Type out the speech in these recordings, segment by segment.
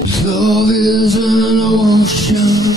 Love is an ocean.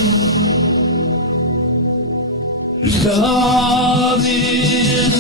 Love is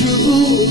true.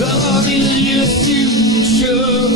Love is your future.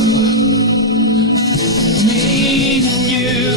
Me and you.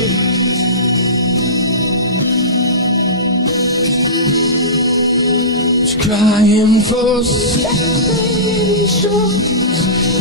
It's crying for salvation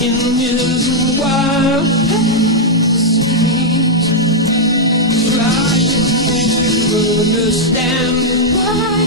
in his wild Trying to understand why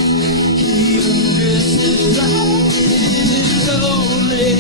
he undresses like his only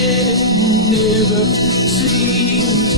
never seems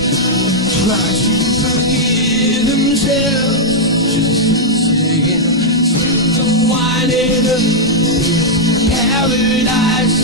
try to forgive himself just saying the whining of paradise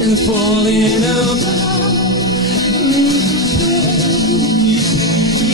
and falling apart.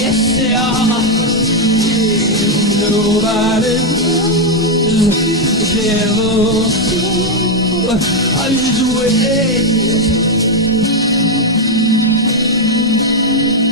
Yes, they are. Nobody they ever feel his way.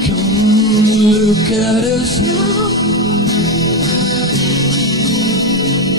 Come look at us now.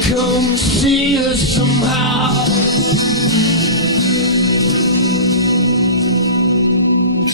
Come see us somehow.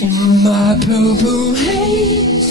In my purple haze,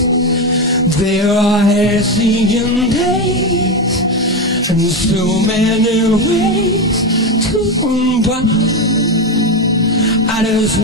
there are halcyon days, and so many ways to unwind. I just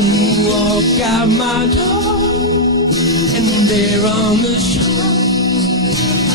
walk out my door, and there on the shore,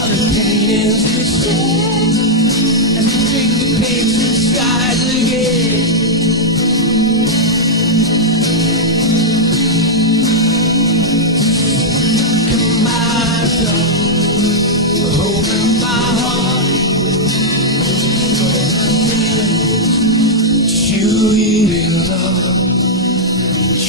all the paintings to share,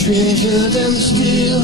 treasure them still.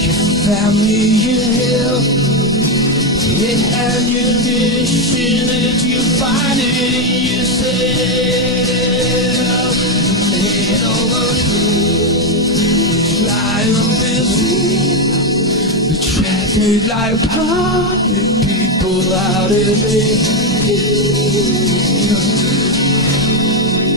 Your family, your health, it and your mission that you find it in yourself. Head over triumph is real. The traffic light party people out in it.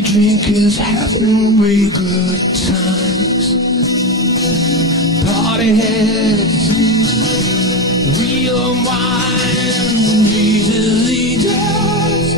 Drinkers having real good times. Party heads, real wine, easily does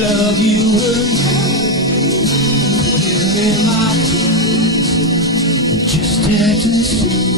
love you and give me my just had to see.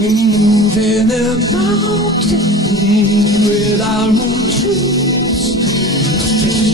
We move in a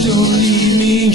don't leave me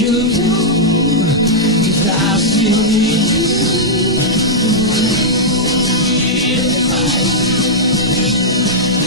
I still need you.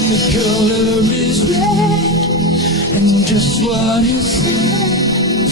The color is red, and just what it said.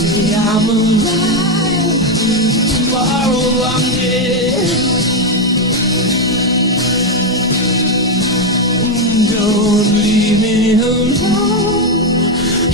Say I'm alive, tomorrow I'm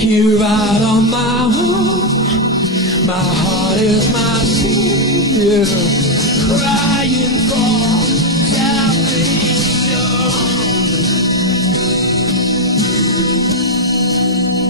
here out on my own. My heart is my savior, crying for salvation.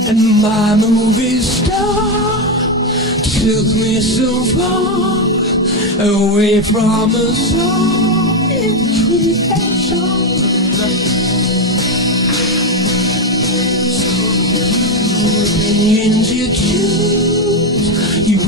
And my movie star took me so far away from us all in creation.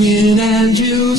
And you.